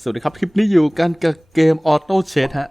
สวัสดีครับ คลิปนี้อยู่กันกับเกมออโต้เชดฮะ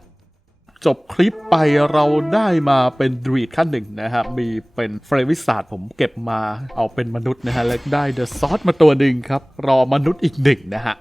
จบคลิปไปเราได้มาเป็นดรีดขั้นหนึ่งนะครับ มีเป็นเฟรวิสาดผมเก็บมาเอาเป็นมนุษย์นะฮะ และได้เดอะซอสมาตัวหนึ่งครับ รอมนุษย์อีกหนึ่งนะฮะ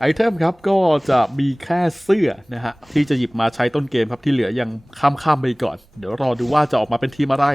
ไอเทมครับก็จะมีแค่เสื้อนะฮะ ที่จะหยิบมาใช้ต้นเกมครับที่เหลือยังข้ามข้ามๆไปก่อน เดี๋ยวรอดูว่าจะออกมาเป็นทีมอะไร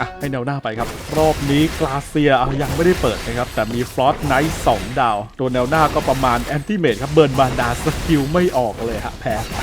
อะให้แนวหน้าไปครับ รอบนี้กลาเซียยังไม่ได้เปิดนะครับ แต่มีฟลอสไนท์สองดาวตัวแนวหน้าก็ประมาณแอนติเมทครับ เบิร์นบานดาสกิลไม่ออกเลยฮะแพ้ไป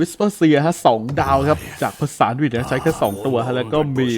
วิสเปอร์เซียฮะสองดาวครับ จากภาษาอังกฤษใช้แค่2ตัวฮะแล้วก็มี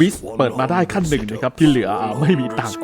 บิสเปิดมาได้ขั้นหนึ่งนะครับ ที่เหลืออะไม่มีตังค์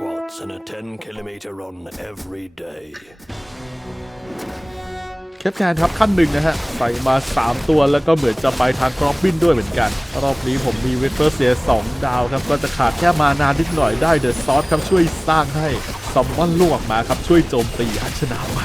เคปแคนครับขั้นหนึ่งนะฮะ ใส่มา 3 ตัวแล้วก็เหมือนจะไปทางกรอบบินด้วยเหมือนกัน รอบนี้ผมมีเวสเปอร์เซีย 2 ดาวครับ ก็จะขาดแค่มานานนิดหน่อยได้เดอะซอสครับช่วยสร้างให้ซอมมอนลวกมาครับช่วยโจมตีฮัชนะไป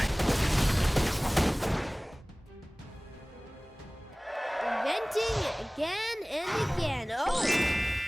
Inventing again and again. Oh,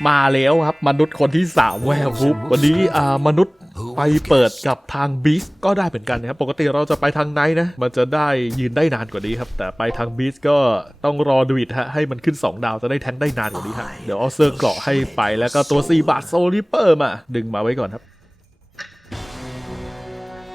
มาแล้วครับ มนุษย์คนที่3แวร์วูฟวันนี้อ่ามนุษย์ ไปเปิดกับทางบีสก็ได้เหมือนกันนะครับปกติเราจะไปทางไนท์นะ มันจะได้ยืนได้นานกว่านี้ครับ แต่ไปทางบีสก็ต้องรอดูอิดฮะให้มันขึ้น 2 ดาวจะได้แทงได้นานกว่านี้ฮะเดี๋ยวเอาเสื้อเกราะให้ไปแล้วก็ตัว4บาทโซลิเปอร์มา ดึงมาไว้ก่อนครับ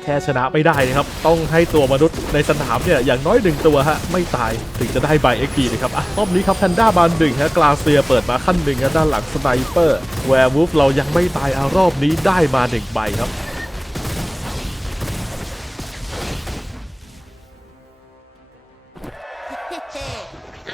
แค่ชนะไม่ได้นะครับ ต้องให้ตัวมนุษย์ในสนามเนี่ยอย่างน้อยหนึ่งตัวฮะไม่ตายถึงจะได้ใบเอ็กพีนะครับอะรอบนี้ครับแพนด้าบานหนึ่งฮะกลาเซียเปิดมาขั้นหนึ่งฮะด้านหลังสไนเปอร์แวร์วูฟเรายังไม่ตายอะรอบนี้ได้มาหนึ่งใบครับ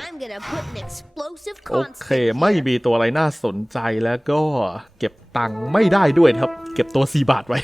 I'm gonna put an explosive โอเค constant ไม่ here. มีตัวอะไรน่าสนใจแล้วก็เก็บตังค์ไม่ได้ด้วยนะครับ เก็บตัว 4 บาทไว้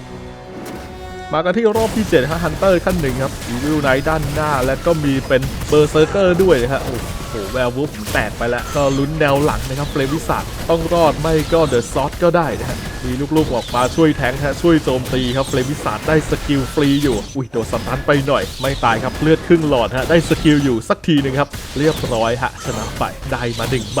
มากันที่รอบที่7ฮะฮันเตอร์ขั้นหนึ่งครับอีวิลไนด้านหน้า แล้วก็มีเป็นเบอร์เซอร์เกอร์ด้วยนะฮะโอ้โหแวร์วูฟแตกไปแล้ว ก็ลุ้นแนวหลังนะครับเฟรมวิสัตต้องรอดไม่ก็เดอะซอสก็ได้นะฮะมีลูกๆออกมาช่วยแทงฮะช่วยโจมตีครับเฟรมวิสัตได้สกิลฟรีอยู่ อุ้ยโดนสตันไปหน่อย ไม่ตายครับเลือดครึ่งหลอดฮะได้สกิลอยู่สักทีหนึ่งครับเรียบร้อยฮะชนะไปได้มาหนึ่งใบ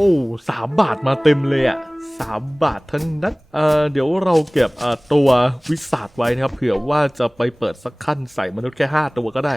อ้สามบาทมาเต็มเลยอะสามบาททั้งนั้นเอ่อเดี๋ยวเราเก็บเอ่อตัววิสาดไว้นะครับ เผื่อว่าจะไปเปิดสักขั้นใส่มนุษย์แค่ 5 ตัวก็ได้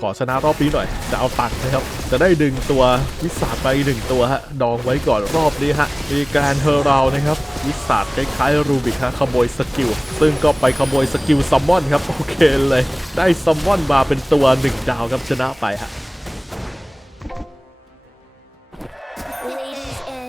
ขอชนะรอบนี้หน่อย จะเอาตังค์นะครับ จะได้ดึงตัววิสาดไปหนึ่งตัวฮะ ดองไว้ก่อนรอบนี้ฮะ มีการเฮอร์รานะครับ วิสาดคล้ายๆรูบิกฮะ ขโมยสกิล ซึ่งก็ไปขโมยสกิลซัมมอนครับ โอเคเลย ได้ซัมมอนมาเป็นตัวหนึ่งดาวครับชนะไปฮะ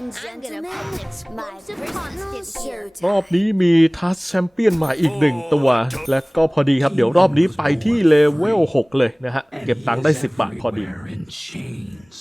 I'm gonna gentlemen, put an my explosive personal constant here. รอบ showtime. นี้มีทัสแชมเปี้ยนมาอีกหนึ่งตัว และก็พอดีครับ เดี๋ยวรอบนี้ไปที่เลเวล 6 เลยนะฮะ เก็บตังค์ได้ 10 บาทพอดี in chains.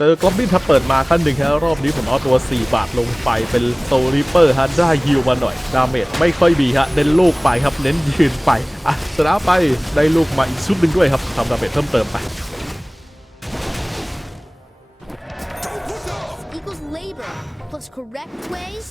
เจอกอบบินถ้าเปิดมาขั้นหนึ่งฮะรอบนี้ผมเอาตัว 4 บาทลงไปเป็นโซลิเปอร์ฮะ ได้ฮิวมาหน่อย ดาเมจไม่ค่อยมีฮะ เน้นลูกไปครับ เน้นยืนไปอะชนะไปได้ลูกมาอีกชุดหนึ่งด้วยครับทำดาเมจเพิ่มเติมไป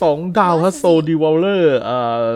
สองดาวฮะโซดีวอลเลอร์เอ่อ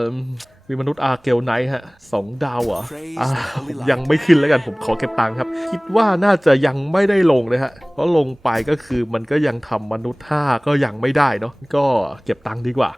มีมนุษย์อาเกลไนท์ฮะสองดาวเหรออ่าผมยังไม่ขึ้นแล้วกันผมขอเก็บตังค์ครับ คิดว่าน่าจะยังไม่ได้ลงนะฮะเพราะลงไปก็คือมันก็ยังทำมนุษย์5ก็ยังไม่ได้เนาะก็เก็บตังค์ดีกว่า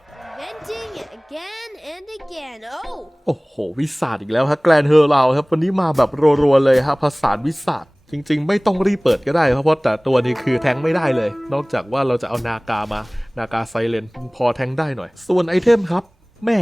Inventing again and again. Oh, โอ้โห วิสาดอีกแล้วฮะแกลนเฮอร์เราครับ วันนี้มาแบบรัวๆเลยฮะภาษาวิสาด จริง ๆ ไม่ต้องรีบเปิดก็ได้ครับเพราะแต่ตัวนี้คือแทงไม่ได้เลย นอกจากว่าเราจะเอานากามา นากาไซเลนพอแทงได้หน่อย ส่วนไอเทมครับแม่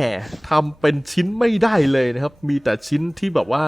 ทำเป็นชิ้นไม่ได้เลยนะครับ มีแต่ชิ้นที่แบบว่า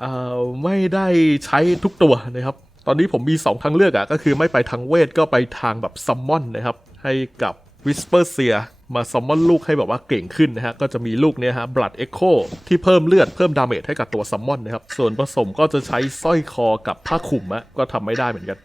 เอ่อไม่ได้ใช้ทุกตัวนะครับ ตอนนี้ผมมี 2 ทางเลือกอะก็คือไม่ไปทางเวทก็ไปทางแบบซัมมอนนะครับ ให้กับวิสเปอร์เซีย มาซัมมอนลูกให้แบบว่าเก่งขึ้นนะฮะ ก็จะมีลูกเนี้ยฮะบลัดเอ็กโคที่เพิ่มเลือดเพิ่มดาเมจให้กับตัวซัมมอนนะครับ ส่วนผสมก็จะใช้สร้อยคอกับผ้าคลุมอะก็ทำไม่ได้เหมือนกัน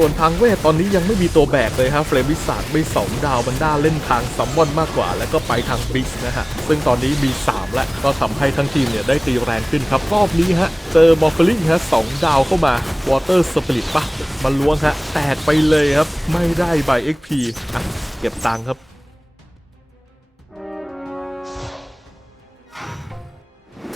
ส่วนทางเวทตอนนี้ยังไม่มีตัวแบกเลยครับเฟรมวิสาดไม่สองดาวบันด้าเล่นทางซัมมอนมากกว่า แล้วก็ไปทางบิสนะฮะ ซึ่งตอนนี้มี 3 แล้วก็ทำให้ทั้งทีมเนี่ยได้ตีแรงขึ้นครับ รอบนี้ฮะ เจอมอร์ฟลิงฮะสองดาวเข้ามาวอเตอร์สปิริตปะมาล้วงฮะ แตกไปเลยครับ ไม่ได้ใบ XP อะเก็บตังค์ครับ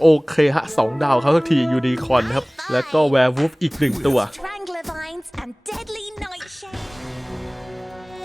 โอเคฮะสองดาวเขาสักทียูดีคอนครับ แล้วก็แวร์วูฟอีกหนึ่งตัว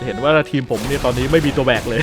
เห็นว่าทีมผมเนี่ยตอนนี้ไม่มีตัวแบกเลย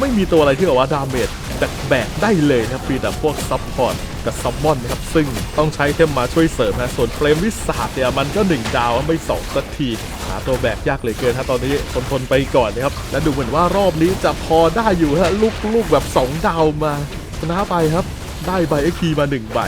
ไม่มีตัวอะไรที่แบบว่าดาเมจแบกแบกได้เลยนะครับมีแต่พวกซับพอร์ตกับซับมอนนะครับ ซึ่งต้องใช้เทมมาช่วยเสริมนะ ส่วนเฟรมวิสาดเนี่ยมันก็ 1 ดาวไม่สองสักทีหาตัวแบกยากเหลยเกินฮะตอนนี้ทนทนๆไปก่อนนะครับ และดูเหมือนว่ารอบนี้จะพอได้อยู่ฮะลูกลูกแบบ 2 ดาวมาชนะไปครับ ได้ใบเอ็กพีมา1ใบ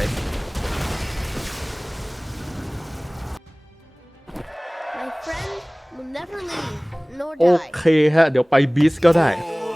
โอ die. เคฮะ เดี๋ยวไปบีสก็ได้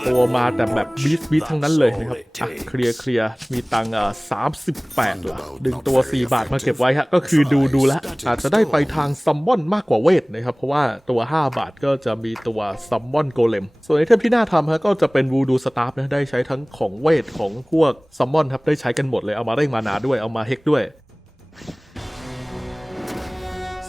ตัวมาแต่แบบบีสบีสทั้งนั้นเลยนะครับอะเคลียร์เคลียร์มีตังค์อะสามสิบแปดละดึงตัว 4 บาทมาเก็บไว้ฮะ ก็คือดูดูแลวอาจจะได้ไปทางซัมมอนมากกว่าเวทนะครับ เพราะว่าตัว 5 บาทก็จะมีตัวซัมมอนโกเลม ส่วนไอเทมที่น่าทำฮะก็จะเป็นวูดูสตาฟนะได้ใช้ทั้งของเวทของพวกซัมมอนครับได้ใช้กันหมดเลยเอามาเร่งมานาด้วยเอามาเฮกด้วย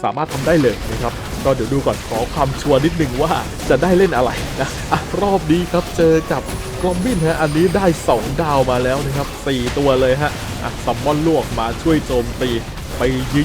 สามารถทำได้เลยนะครับก็เดี๋ยวดูก่อนขอความชัวร์นิดนึงว่าจะได้เล่นอะไรนะอะรอบนี้ครับเจอกับกลอมบินฮะอันนี้ได้ 2 ดาวมาแล้วนะครับ 4 ตัวเลยฮะอะซัมมอนลวกมาช่วยโจมตีไป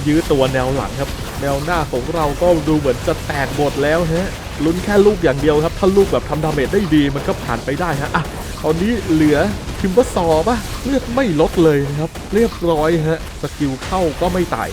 ยื้อตัวแนวหลังครับ แนวหน้าของเราก็ดูเหมือนจะแตกหมดแล้วฮะลุ้นแค่ลูกอย่างเดียวครับ ถ้าลูกแบบทำดาเมจได้ดีมันก็ผ่านไปได้ฮะอะตอนนี้เหลือทิมเบอร์ซอป่ะเลือดไม่ลดเลยนะครับ เรียบร้อยฮะสกิลเข้าก็ไม่ตาย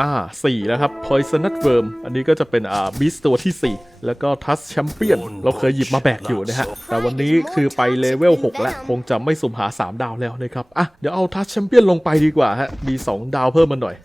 อ่าสี่แล้วครับ Poisonous Worm อันนี้ก็จะเป็นอ่าบิสตัวที่ 4 แล้วก็ Touch Champion เราเคยหยิบมาแบกอยู่นะฮะ แต่วันนี้คือไปเลเวล 6 แล้ว คงจะไม่สุ่มหา 3 ดาวแล้วนะครับ อะ เดี๋ยวเอา Touch Champion ลงไปดีกว่าฮะ มี 2 ดาวเพิ่มมาหน่อย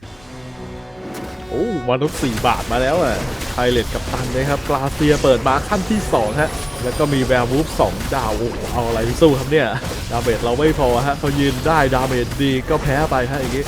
โอ้มนุษย์4บาทมาแล้วอะไพเลตกับตันนะครับกลาเซียเปิดมาขั้นที่ 2 ฮะ แล้วก็มีแวร์วูฟ2ดาวโอ้โหเอาอะไรไปสู้ครับเนี่ยดาเมจเราไม่พอฮะเขายืนได้ดาเมจดีก็แพ้ไปฮะอย่างงี้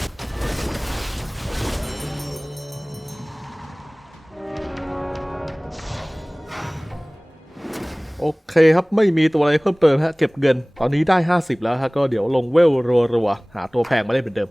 โอเคครับ ไม่มีตัวอะไรเพิ่มเติมฮะเก็บเงิน ตอนนี้ได้ 50 แล้วฮะก็เดี๋ยวลงเวลรัวๆหาตัวแพงมาได้เหมือนเดิม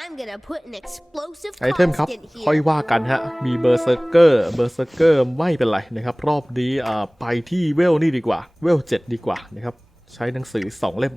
I'm gonna put an explosive ไอเทมครับ constant ค่อย here. ว่ากันฮะ มีเบอร์เซอร์เกอร์เบอร์เซอร์เกอร์ไม่เป็นไรนะครับ รอบนี้อ่าไปที่เวลนี่ดีกว่า เวล7ดีกว่านะครับ ใช้หนังสือ 2 เล่ม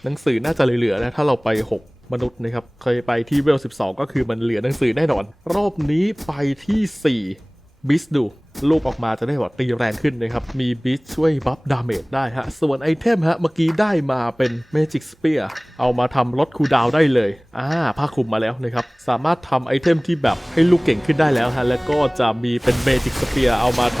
หนังสือน่าจะเหลือๆนะ ถ้าเราไป 6 มนุษย์นะครับ เคยไปที่เวล 12 ก็คือมันเหลือหนังสือแน่นอน รอบนี้ไปที่ 4 บิสดู ลูกออกมาจะได้แบบตีแรงขึ้นนะครับ มีบิสช่วยบัฟดาเมจได้ฮะ ส่วนไอเทมฮะ เมื่อกี้ได้มาเป็น Magic Spear เอามาทำลดคูดาวได้เลย อ่าผ้าคลุมมาแล้วนะครับ สามารถทำไอเทมที่แบบให้ลูกเก่งขึ้นได้แล้วฮะ แล้วก็จะมีเป็น Magic Spear เอามาท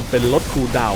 ำเป็นลดคูดาว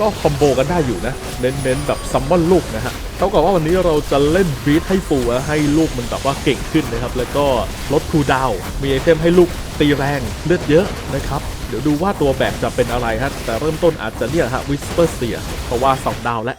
ก็คอมโบกันได้อยู่นะ เน้นๆแบบซัมมอนลูกนะฮะเท่ากับว่าวันนี้เราจะเล่นบีทให้ฟูลให้ลูกมันแบบว่าเก่งขึ้นนะครับ แล้วก็ลดคูลดาวน์มีไอเทมให้ลูกตีแรงเลือดเยอะนะครับ เดี๋ยวดูว่าตัวแบกจะเป็นอะไรฮะ แต่เริ่มต้นอาจจะเนี่ยฮะวิสเปอร์เสียเพราะว่า2ดาวแล้ว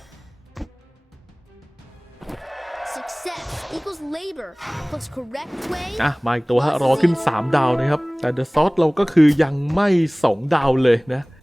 Success equals labor plus correct way. อะมาอีกตัวฮะรอขึ้น 3 ดาวนะครับ แต่เดอะซอสเราก็คือยังไม่ 2 ดาวเลยนะอ่า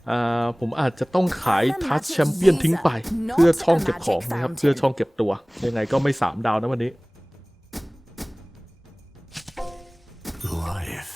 ผมอาจจะต้องขายทัชแชมเปี้ยนทิ้งไป เพื่อช่องเก็บของนะครับ เพื่อช่องเก็บตัว ยังไงก็ไม่3ดาวนะวันนี้ Life.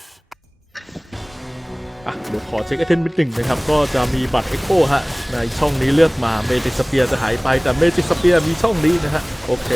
อะเดี๋ยวขอเช็คไอเทมนิดหนึ่งนะครับ ก็จะมีบัตรเอ็กโคฮะ ในช่องนี้เลือกมาเมจิกสเปียจะหายไปแต่เมจิกสเปียมีช่องนี้นะฮะ โอเค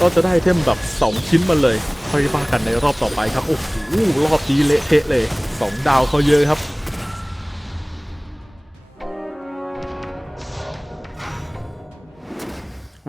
ก็จะได้ไอเทมแบบ 2 ชิ้นมาเลยค่อยว่ากันในรอบต่อไปครับ โอ้โหรอบนี้เละเทะเลย 2 ดาวเขาเยอะครับ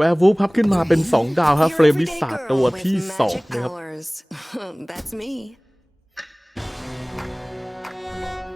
แวร์วูฟพับขึ้นมาเป็น 2 ดาวครับเฟรมวิสาตัวที่ 2 นะครับ That's me.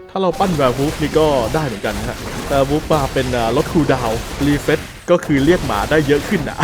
ถ้าเราปั้นแวร์วูฟนี่ก็ได้เหมือนกันนะฮะแต่วูฟมาเป็นอ่าลดคูลดาวน์รีเฟซก็คือเรียกหมาได้เยอะขึ้นอะ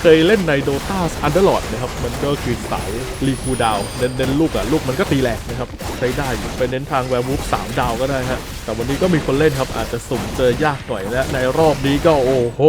เคยเล่นใน Dota Underlord นะครับ มันก็คือสายรีคูดาวเน้นๆลูกอะ ลูกมันก็ตีแรงนะครับ ใช้ได้อยู่ไปเน้นทางแวร์วูฟสามดาวก็ได้ฮะ แต่วันนี้ก็มีคนเล่นครับ อาจจะสุ่มเจอยากหน่อยและในรอบนี้ก็โอ้โห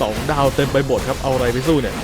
สองดาวเต็มไปหมดครับ เอาอะไรไปสู้เนี่ย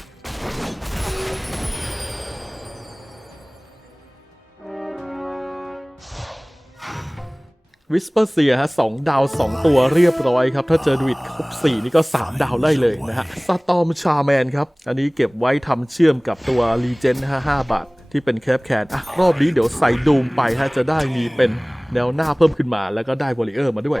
วิสเปอร์เซียฮะสองดาว 2 ตัวเรียบร้อยครับ ถ้าเจอดวิดครบ 4 นี่ก็ 3 ดาวได้เลยนะฮะสตอมชาแมนครับ อันนี้เก็บไว้ทำเชื่อมกับตัวรีเจนฮะ5บาท ที่เป็นแคปแคนอะรอบนี้เดี๋ยวใส่ดูมไปฮะจะได้มีเป็นแนวหน้าเพิ่มขึ้นมาแล้วก็ได้วอลเลเยอร์มาด้วย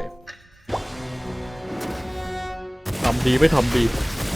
ำดีไม่ทำดี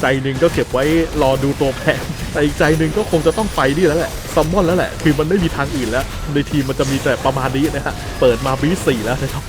ใจหนึ่งก็เก็บไว้รอดูตัวแพงแต่อีกใจหนึ่งก็คงจะต้องไปนี่แล้วแหละซัมมอนแล้วแหละ คือมันไม่มีทางอื่นแล้ว ในทีมมันจะมีแต่ประมาณนี้นะฮะ เปิดมาบีสี่แล้วนะครับ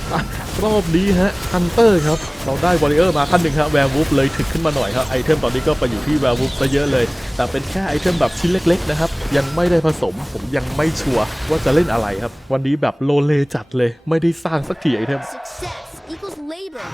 รอบนี้ฮะฮันเตอร์ครับ เราได้วอริเออร์มาขั้นหนึ่งครับแวร์วูฟเลยถึงขึ้นมาหน่อยครับ ไอเทมตอนนี้ก็ไปอยู่ที่แวร์วูฟซะเยอะเลย แต่เป็นแค่ไอเทมแบบชิ้นเล็กๆนะครับ ยังไม่ได้ผสม ผมยังไม่ชัวร์ว่าจะเล่นอะไรครับ วันนี้แบบโลเลจัดเลย ไม่ได้สร้างสักทีไอเทม Success equals labor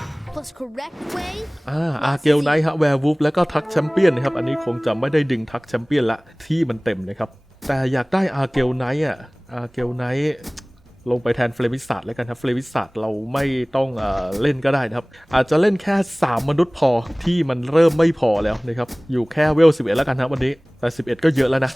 อ่าอาเกลไนท์ฮะแวร์วูฟแล้วก็ทักแชมเปี้ยนนะครับ อันนี้คงจะไม่ได้ดึงทักแชมเปี้ยนละที่มันเต็มนะครับ แต่อยากได้อาเกลไนท์อะอาเกลไนท์ลงไปแทนเฟลวิสาดแล้วกันครับเฟลวิสาดเราไม่ต้องเออเล่นก็ได้นะครับ อาจจะเล่นแค่ 3 มนุษย์พอที่มันเริ่มไม่พอแล้วนะครับ อยู่แค่เวล 11 แล้วกันครับวันนี้ แต่ 11 ก็เยอะแล้วนะ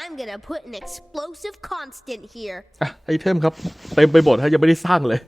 I'm gonna put an explosive constant here อะไอเทมครับ เต็มไปหมดฮะยังไม่ได้สร้างเลย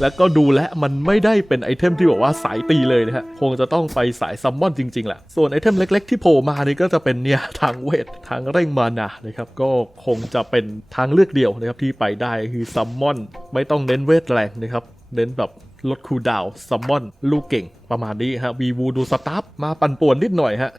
แล้วก็ดูและมันไม่ได้เป็นไอเทมที่บอกว่าสายตีเลยนะฮะคงจะต้องไปสายซัมมอนจริงๆแหละส่วนไอเทมเล็กๆที่โผล่มานี่ก็จะเป็นเนี่ยทางเวททางเร่งมานานะครับก็คงจะเป็นทางเลือกเดียวนะครับที่ไปได้คือซัมมอนไม่ต้องเน้นเวทแรงนะครับเน้นแบบลดคูดาวซัมมอนลูกเก่งประมาณนี้ฮะวีวูดูสตาร์ฟมาปั่นป่วนนิดหน่อยฮะ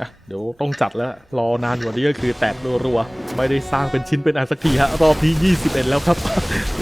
อะเดี๋ยวต้องจัดแล้ว รอนานกว่านี้ก็คือแตกรัวๆ ไม่ได้สร้างเป็นชิ้นเป็นอันสักทีฮะ รอบนี้21 แล้วครับ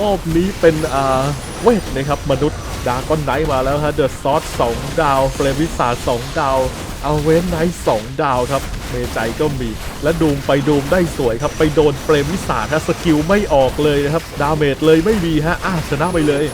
รอบนี้เป็นอ่าเวทนะครับ มนุษย์ดากอนไนท์มาแล้วฮะเดอะซอส2ดาวเฟรมิสา2ดาวเอาเวนไนท์2ดาวครับ เมใจก็มี และดูมไปดูมได้สวยครับ ไปโดนเฟรมิสาฮะสกิลไม่ออกเลยนะครับ ดาเมจเลยไม่มีฮะอะชนะไปเลย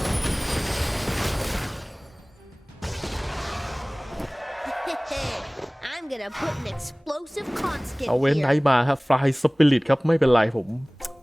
เอาเว้น here ไนท์มาครับฟลายสปิริตครับไม่เป็นไรผม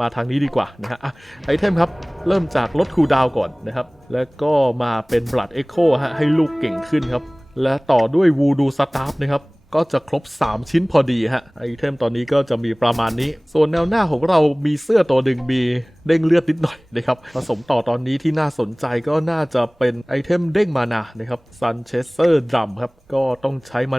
มาทางนี้ดีกว่านะฮะอะไอเทมครับ เริ่มจากลดคูลดาวน์ก่อนนะครับ แล้วก็มาเป็นบลัดเอ็กโคฮะให้ลูกเก่งขึ้นครับ และต่อด้วยวูดูสตาร์ฟนะครับ ก็จะครบ 3 ชิ้นพอดีฮะไอเทมตอนนี้ก็จะมีประมาณนี้ ส่วนแนวหน้าของเรามีเสื้อตัวหนึ่งมีเด้งเลือดนิดหน่อยนะครับผสมต่อตอนนี้ที่น่าสนใจก็น่าจะเป็นไอเทมเด้งมานานะครับซันเชสเซอร์ดัมครับก็ต้องใช้มา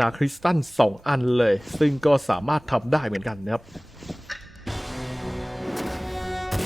นาคริสตัล2 อันเลย ซึ่งก็สามารถทำได้เหมือนกันนะครับ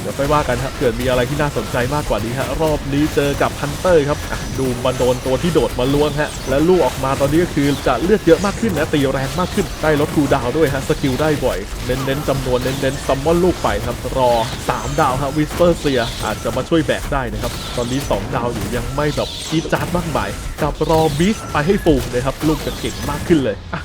เดี๋ยวไปว่ากันครับเกิดมีอะไรที่น่าสนใจมากกว่านี้ฮะรอบนี้เจอกับฮันเตอร์ครับอะดูมาโดนตัวที่โดดมาล้วงฮะและลูกออกมาตอนนี้ก็คือจะเลือดเยอะมากขึ้นนะตีแรงมากขึ้นได้ลดคูดาวด้วยฮะสกิลได้บ่อยเน้นๆจำนวนเน้นๆซัมมอนลูกไปครับรอ 3 ดาวฮะวิสเปอร์เซียอาจจะมาช่วยแบกได้นะครับตอนนี้ 2 ดาวอยู่ยังไม่แบบจี๊ดจ๊าดมากมายกับรอบิสไปให้ฟูนะครับลูกจะเก่งมากขึ้นเลยอะ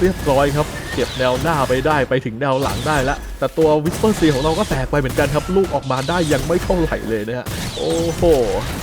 เรียบร้อยครับ เก็บแนวหน้าไปได้ไปถึงแนวหลังได้แล้ว แต่ตัววิสเปอร์ซีของเราก็แตกไปเหมือนกันครับ ลูกออกมาได้ยังไม่เท่าไหร่เลยนะฮะ โอ้โห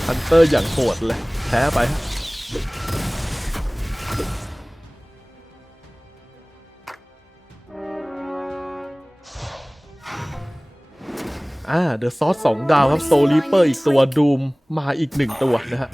ฮันเตอร์อย่างโหดเลย แพ้ไปฮะอ่าเดอะซอสสองดาวครับโซลิเปอร์อีกตัวดูมมาอีกหนึ่งตัวนะฮะ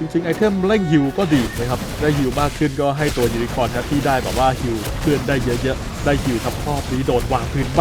จริงๆ ไอเทมเร่งฮิวก็ดีนะครับได้ฮิวมากขึ้นก็ให้ตัวยูนิคอร์นครับที่ได้แบบว่าฮิวเพื่อนได้เยอะๆ ได้ฮิวทับครอบนี้โดนวางพื้นใบ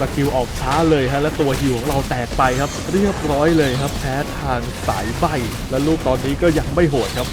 สกิลออกช้าเลยฮะและตัวฮิวของเราแตกไปครับ เรียบร้อยเลยครับแพ้ทางสายใบและลูกตอนนี้ก็ยังไม่โหดครับ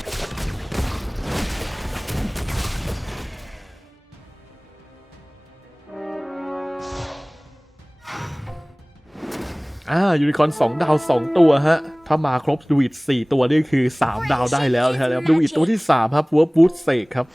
อ่ายูนิคอร์น2ดาว2ตัวฮะ ถ้ามาครบดูอิด4ตัวนี่คือ3ดาวได้แล้วนะฮะแล้วดูอิดตัวที่3ครับเวิร์บวูดเซกครับ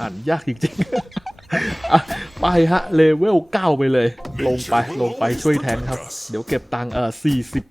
อ่านยากจริงๆอะไปฮะ เลเวล9ไปเลย ลงไปลงไปช่วยแทนครับ เดี๋ยวเก็บตังค์เอ่อ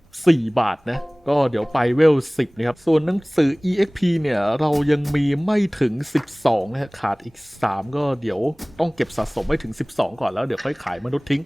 44บาทนะ ก็เดี๋ยวไปเวล10นะครับ ส่วนหนังสือ EXP เนี่ย เรายังมีไม่ถึง 12นะฮะขาดอีก 3 ก็เดี๋ยวต้องเก็บสะสมให้ถึง 12 ก่อนแล้วเดี๋ยวค่อยขายมนุษย์ทิ้ง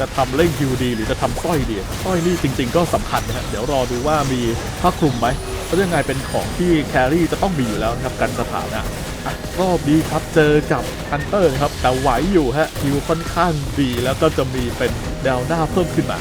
จะทำเร่งคิวดีหรือจะทำสร้อยดีสร้อยนี่จริง ๆ ก็สำคัญนะฮะเดี๋ยวรอดูว่ามีผ้าคลุมไหมเพราะยังไงเป็นของที่แครี่จะต้องมีอยู่แล้วนะครับกันสถานะอะรอบนี้ครับเจอกับฮันเตอร์นะครับแต่ไหวอยู่ฮะคิวค่อนข้างดีแล้วก็จะมีเป็นแนวหน้าเพิ่มขึ้นมา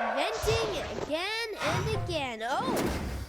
Inventing again and again. Oh,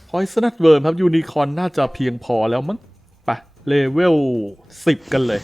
พอยส์นัทเวิร์มครับยูนิคอนน่าจะเพียงพอแล้วมั้งไปเลเวล 10 กันเลย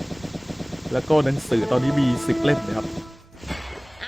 แล้วก็หนังสือตอนนี้มี10เล่มนะครับ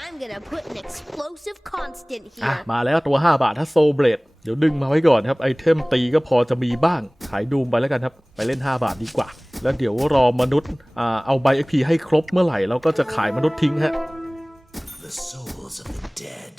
I'm gonna put an explosive constant อะ here. มาแล้วตัว 5 บาทถ้าโซเบรดเดี๋ยวดึงมาไว้ก่อนครับ ไอเทมตีก็พอจะมีบ้าง ขายดูมไปแล้วกันครับ ไปเล่น 5 บาทดีกว่า แล้วเดี๋ยวรอมนุษย์อ่าเอาใบ XP ให้ครบเมื่อไหร่เราก็จะขายมนุษย์ทิ้งฮะ The souls of the dead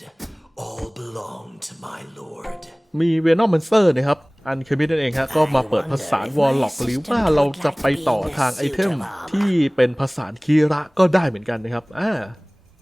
all belong to my lord. มีเวนอมมันเซอร์นะครับอันเคมิดนั่นเองฮะก็มาเปิดภาษานวอลล็อกหรือว่าเราจะไปต่อทางไอเทมที่เป็นภาษานคีระก็ได้เหมือนกันนะครับอ่า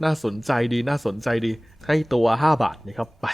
น่าสนใจดีน่าสนใจดีให้ตัว 5 บาทนะครับไป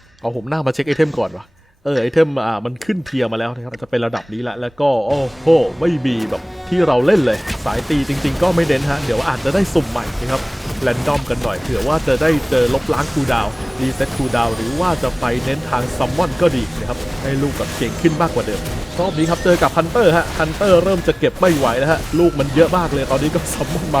เอาผมหน้ามาเช็คไอเทมก่อนวะเออไอเทมอ่ามันขึ้นเทียมาแล้วนะครับจะเป็นระดับนี้ละแล้วก็โอ้โหไม่มีแบบที่เราเล่นเลย สายตีจริง ๆ ก็ไม่เน้นฮะเดี๋ยวอาจจะได้สุ่มใหม่นะครับ แรนดอมกันหน่อยเผื่อว่าจะได้เจอลบล้างคูลดาวน์รีเซ็ตคูลดาวน์หรือว่าจะไปเน้นทางซัมมอนก็ดีนะครับให้ลูกแบบเก่งขึ้นมากกว่าเดิมรอบนี้ครับเจอกับฮันเตอร์ฮะฮันเตอร์เริ่มจะเก็บไม่ไหวแล้วฮะลูกมันเยอะมากเลยตอนนี้ก็ซัมมอนมา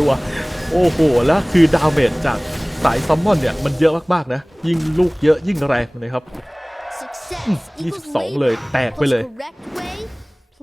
รัวๆโอ้โหแล้วคือดาเมจจากสายซัมมอนเนี่ยมันเยอะมากๆนะ ยิ่งลูกเยอะยิ่งแรงนะครับ Success ยี่ equals สิบสอง labor เลยแตกไปเลย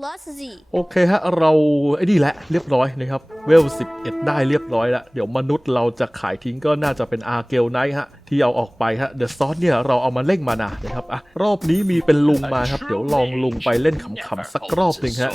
plus correct way plus Z. โอเคฮะ เราไอ้นี่แหละเรียบร้อยนะครับเวล 11 ได้เรียบร้อยแล้ว เดี๋ยวมนุษย์เราจะขายทิ้งก็น่าจะเป็นอาเกลไนท์ฮะ ที่เอาออกไปฮะเดอะซอสเนี่ยเราเอามาเล่งมานานะครับอะรอบนี้มีเป็นลุงมาครับ เดี๋ยวลองลุงไปเล่นขำๆสักรอบหนึ่งฮะ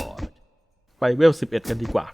ไปเวล 11 กันดีกว่า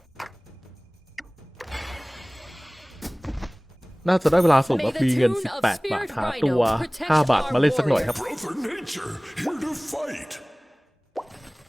น่าจะได้เวลาสุ่มครับมีเงิน 18 บาทหาตัว 5 บาทมาเล่นสักหน่อยครับ Brother Nature, here to fight.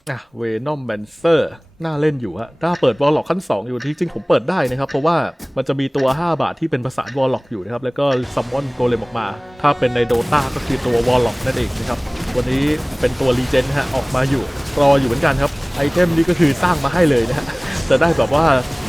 อะเวนอมแบนเซอร์น่าเล่นอยู่ฮะถ้าเปิดวอลล็อกขั้น 2 อยู่ที่จริงผมเปิดได้นะครับ เพราะว่ามันจะมีตัว 5 บาทที่เป็นภาษาวอลล็อกอยู่นะครับ แล้วก็ซัมมอนโกเลมออกมา ถ้าเป็นในโดตาก็คือตัววอลล็อกนั่นเองนะครับ วันนี้เป็นตัวรีเจนฮะออกมาอยู่ รออยู่เหมือนกันครับ ไอเทมนี้ก็คือสร้างมาให้เลยนะฮะจะได้แบบว่า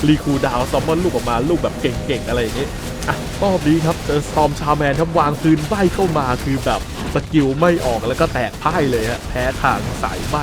รีคูดาวซัมมอนลูกออกมาลูกแบบเก่งๆอะไรอย่างนี้อะรอบนี้ครับเจอสตอมชาแมนครับวางปืนใบเข้ามาคือแบบสกิลไม่ออกแล้วก็แตกพ่ายเลยฮะแพ้ทางสายใบ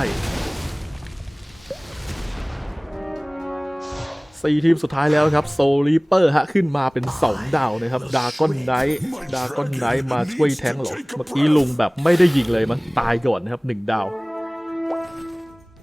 สี่ทีมสุดท้ายแล้วครับโซลิเปอร์ฮะขึ้นมาเป็น 2 ดาวนะครับดากอนไนท์ดากอนไนท์มาช่วยแทงหรอเมื่อกี้ลุงแบบไม่ได้ยิงเลยมันตายก่อนนะครับ1ดาว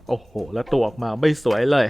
โอ้โห แล้วตัวออกมาไม่สวยเลย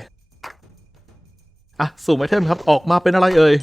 อะ สู่ไอเทมครับออกมาเป็นอะไรเอ่ย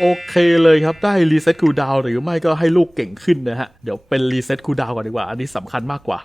โอเคเลยครับ ได้รีเซ็ตคูดาวหรือไม่ก็ให้ลูกเก่งขึ้นนะฮะ เดี๋ยวเป็นรีเซ็ตคูดาวก่อนดีกว่า อันนี้สำคัญมากกว่า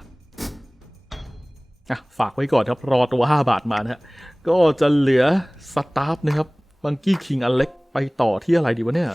ฝากไว้ก่อนครับ รอตัว 5 บาทมานะฮะ ก็จะเหลือสตาฟนะครับบังกี้คิงอเล็กไปต่อที่อะไรดีวะเนี่ย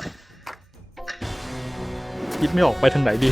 คิดไม่ออกไปทางไหนดี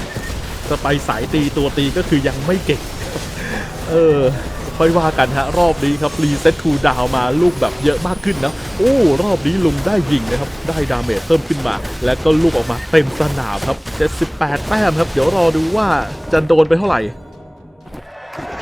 จะไปสายตีตัวตีก็คือยังไม่เก่ง เออ ค่อยว่ากันฮะ รอบนี้ครับ รีเซ็ตทูดาวมาลูกแบบเยอะมากขึ้นนะ โอ้ รอบนี้ลุงได้ยิงนะครับ ได้ดาเมจเพิ่มขึ้นมา แล้วก็ลูกออกมาเต็มสนามครับ 78 แต้มครับ เดี๋ยวรอดูว่าจะโดนไปเท่าไหร่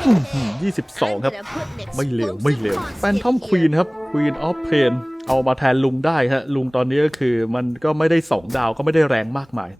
อื้อหือ I'm 22ครับ gonna put an ไม่เลว explosive ไม่เลว constant แฟนทอมควีน here. ครับควีนออฟเพนเอามาแทนลุงได้ฮะ ลุงตอนนี้ก็คือมันก็ไม่ได้2ดาวก็ไม่ได้แรงมากมาย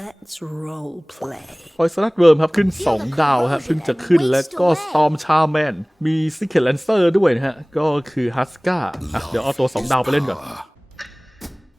Let's role play. พอยสลัดเวิร์มครับขึ้น 2 ดาวฮะเพิ่งจะขึ้นแล้วก็สตอมชาแมนมีซิกเก็ตแลนเซอร์ด้วยนะฮะ ก็คือฮัสกาอะเดี๋ยวเอาตัว 2 ดาวไปเล่นก่อน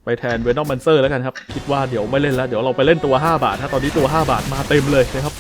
ไปแทนเวนอมมันเซอร์แล้วกันครับ คิดว่าเดี๋ยวไม่เล่นแล้ว เดี๋ยวเราไปเล่นตัว 5 บาทถ้าตอนนี้ตัว 5 บาทมาเต็มเลยนะครับ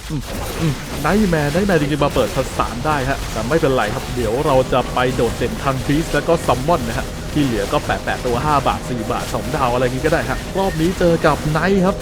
ไนท์แมนไนท์แมนจริงๆมาเปิดผสานได้ฮะแต่ไม่เป็นไรครับ เดี๋ยวเราจะไปโดดเด่นทางพีซแล้วก็ซัมมอนนะฮะที่เหลือก็แปะแปะตัว 5 บาท 4 บาท 2 ดาวอะไรงี้ก็ได้ฮะรอบนี้เจอกับไนท์ครับ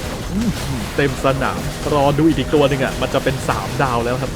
เต็มสนามรอดูอีกอีกตัวหนึ่งอะมันจะเป็น 3 ดาวแล้วครับ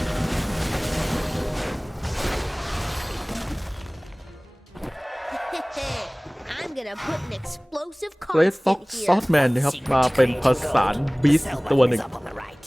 เรดฟ็อก constant ซอ here. สแมนนะครับมาเป็นผสานบีสอีกตัวหนึ่ง Up on the right.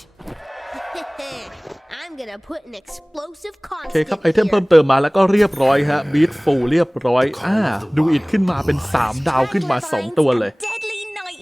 I'm gonna put an explosive โอเค constant ครับไอเทม here. เพิ่มเติมมาแล้วก็เรียบร้อยฮะบีทฟูเรียบร้อยอ่าดูอิดขึ้นมาเป็น 3 ดาวขึ้นมา 2 ตัวเลย Deadly night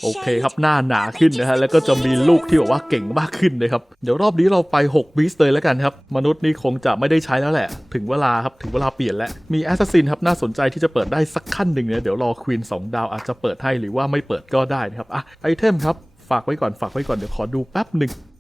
โอเคครับหน้าหนาขึ้นนะฮะแล้วก็จะมีลูกที่แบบว่าเก่งมากขึ้นนะครับเดี๋ยวรอบนี้เราไป6บีสเลยแล้วกันครับมนุษย์นี่คงจะไม่ได้ใช้แล้วแหละ ถึงเวลาครับถึงเวลาเปลี่ยนแล้วมีแอสซัสซินครับน่าสนใจที่จะเปิดได้สักขั้นหนึ่งเนี่ยเดี๋ยวรอควีน2ดาวอาจจะเปิดให้หรือว่าไม่เปิดก็ได้นะครับอะไอเทมครับฝากไว้ก่อนฝากไว้ก่อนเดี๋ยวขอดูแป๊บหนึ่งอืมหืม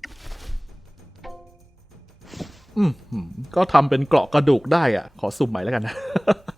ก็ทำเป็นเกราะกระดูกได้อะ ขอสุ่มใหม่แล้วกันนะ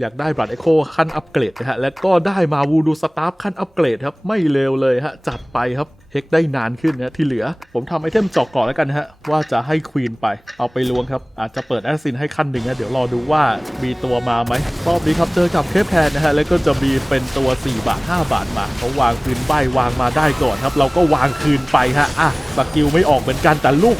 อยากได้บลัดเอโคขั้นอัปเกรดนะฮะ และก็ได้มาวูดูสตาฟขั้นอัปเกรดครับ ไม่เลวเลยฮะ จัดไปครับ เฮกได้นานขึ้นนะที่เหลือ ผมทำไอเทมเจอกก่อนแล้วกันนะฮะ ว่าจะให้ควีนไปเอาไปล้วงครับ อาจจะเปิดแอสซินให้ขั้นหนึ่งนะเดี๋ยวรอดูว่ามีตัวมาไหมรอบนี้ครับเจอกับเคปแพนนะฮะแล้วก็จะมีเป็นตัว 4 บาท 5 บาทมาเขาวางคืนใบวางมาได้ก่อนครับ เราก็วางคืนไปฮะอะสกิลไม่ออกเหมือนกันแต่ลูก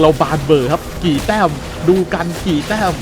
เราบานเบอร์ครับ กี่แต้มดูกันกี่แต้ม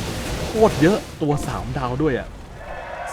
โคตรเยอะตัว 3 ดาวด้วยอะ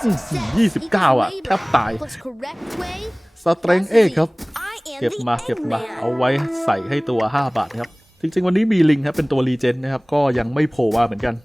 Success ยี่สิบเก้า equals อะ labor แทบตาย plus correct way สเตรงเอกครับ I am เก็บ the มาเก็บมา Eggman. เอาไว้ใส่ให้ตัว 5 บาทนะครับ จริง ๆ วันนี้มีลิงครับเป็นตัวรีเจนนะครับ ก็ยังไม่โผล่มาเหมือนกัน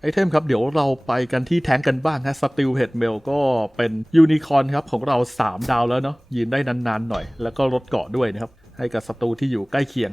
ไอเทมครับ เดี๋ยวเราไปกันที่แทงกันบ้างฮะสติลเฮดเมลก็เป็นยูนิคอร์นครับ ของเรา 3 ดาวแล้วเนาะยืนได้นาน ๆ หน่อย แล้วก็ลดเกาะด้วยนะครับ ให้กับศัตรูที่อยู่ใกล้เคียง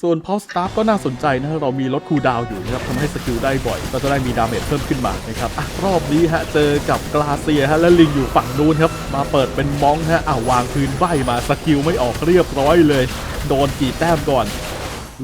ส่วนพอสตาร์ก็น่าสนใจนะเรามีลดคูลดาวน์อยู่นะครับทำให้สกิลได้บ่อย ก็จะได้มีดาเมจเพิ่มขึ้นมานะครับอะรอบนี้ฮะเจอกับกลาเซียฮะและลิงอยู่ฝั่งนู้นครับ มาเปิดเป็นมองฮะอะวางพื้นใบมาสกิลไม่ออกเรียบร้อยเลย โดนกี่แต้มก่อน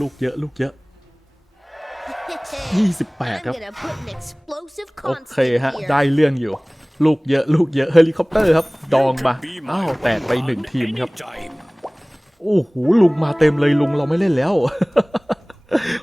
ลูกเยอะลูกเยอะ 28 ครับ I'm gonna put an explosive โอเค constant ฮะ here. ได้เรื่องอยู่ ลูกเยอะลูกเยอะเฮลิคอปเตอร์ครับ ดองมาอ้าวแตกไปหนึ่งทีมครับ โอ้โหลุงมาเต็มเลยลุงเราไม่เล่นแล้ว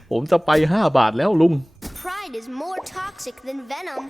ผมจะไป 5 บาทแล้วลุง Pride is more toxic than venom.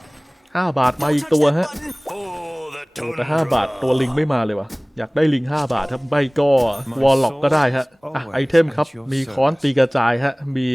5บาทมาอีกตัวฮะ Oh, the โอ้แต่5บาทตัวลิงไม่มาเลยวะอยากได้ลิง 5 บาทครับใบก็วอลล็อกก็ได้ฮะอะไอเทมครับ มีค้อนตีกระจายฮะ มี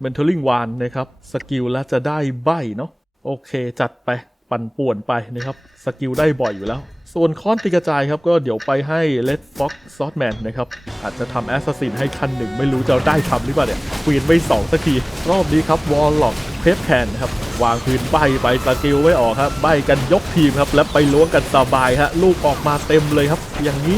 เ e นเทอร์ลิงวานนะครับ สกิลแล้วจะได้ใบเนาะโอเคจัดไป ปั่นป่วนไปนะครับ สกิลได้บ่อยอยู่แล้ว ส่วนค้อนตีกระจายครับ ก็เดี๋ยวไปให้ Red Fox s w o r d m a n นะครับ อาจจะทำแอสซัสซินให้คันหนึ่ง ไม่รู้จะได้ทำหรือเปล่าเนี่ยควีนไม่สองสักที รอบนี้ครับวอลล็อกเพปแคนครับ วางพื้นใบไปสกิลไม่ออกครับ ใบกันยกทีมครับ แล้วไปล้วงกันสบายฮะลูกออกมาเต็มเลยครับ อย่างนี้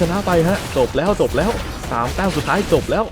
ชนะไปฮะจบแล้วจบแล้วสามแต้มสุดท้ายจบแล้ว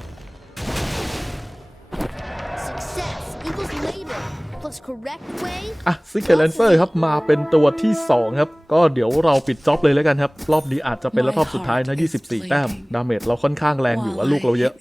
อะซิกเกอร์แลนเซอร์ครับมาเป็นตัวที่ 2 ครับ ก็เดี๋ยวเราปิดจ็อบเลยแล้วกันครับ รอบนี้อาจจะเป็นรอบสุดท้ายนะ 24 แต้ม ดาเมจเราค่อนข้างแรงอยู่ว่าลูกเราเยอะ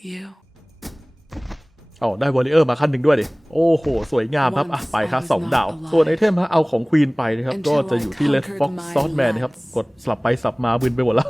อ๋อได้วอริเออร์มาขั้นหนึ่งด้วยดิ โอ้โห สวยงามครับ อะ ไปครับสองดาว ส่วนไอเทมฮะเอาของควีนไปนะครับ ก็จะอยู่ที่ Red Fox s w o r d m a n นะครับ กดสลับไปสลับมาบึนไปหมดแล้ว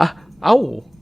อะ เอ้า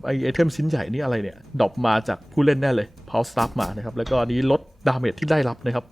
ไอไอเทมชิ้นใหญ่นี่อะไรเนี่ย ดรอปมาจากผู้เล่นแน่เลยพาวสตัฟมานะครับ แล้วก็อันนี้ลดดาเมจที่ได้รับนะครับ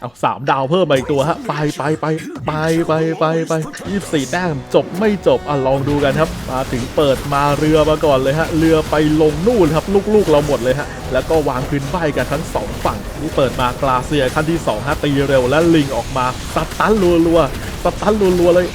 เอาสามดาวเพิ่มมาอีกตัวฮะไปไปไปไปไปไปไปยี่สี่แต้มจบไม่จบอะลองดูกันครับ มาถึงเปิดมาเรือมาก่อนเลยฮะ เรือไปลงนู่นครับ ลูกๆเราหมดเลยฮะ แล้วก็วางพื้นใบกันทั้งสองฝั่งนี่เปิดมากลาเซียขั้นที่2ฮะตีเร็วและลิงออกมาสตันรัวๆสตันรัวๆเลย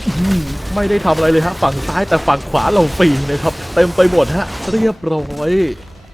ไม่ได้ทำอะไรเลยฮะฝั่งซ้ายแต่ฝั่งขวาเราฟรีนะครับเต็มไปหมดฮะเรียบร้อย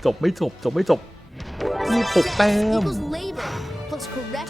จบไม่จบจบไม่จบยี่หกแต้ม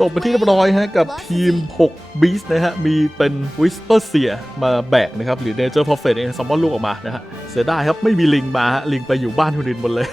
จบไปที่เรียบร้อยฮะกับทีม6 Beast นะฮะ มีเป็น Whisper s e e r มาแบกนะครับ หรือ Nature Prophet เองซัมมอนลูกออกมานะฮะ เสียดายครับ ไม่มีลิงมาฮะ ลิงไปอยู่บ้านคนอื่นหมดเลย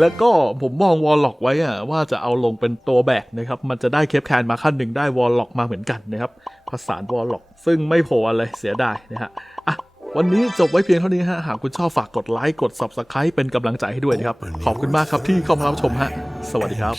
แล้วก็ผมมองวอลล็อกไว้อะว่าจะเอาลงเป็นตัวแบกนะครับ มันจะได้เคปแคนมาขั้นหนึ่งได้วอลล็อกมาเหมือนกันนะครับผสานวอลล็อกซึ่งไม่โผล่อะไรเสียดายนะฮะอะวันนี้จบไว้เพียงเท่านี้ฮะ หากคุณชอบฝากกดไลค์ กด Subscribe เป็นกำลังใจให้ด้วยนะครับ ขอบคุณมากครับที่เข้ามารับชมฮะ สวัสดีครับ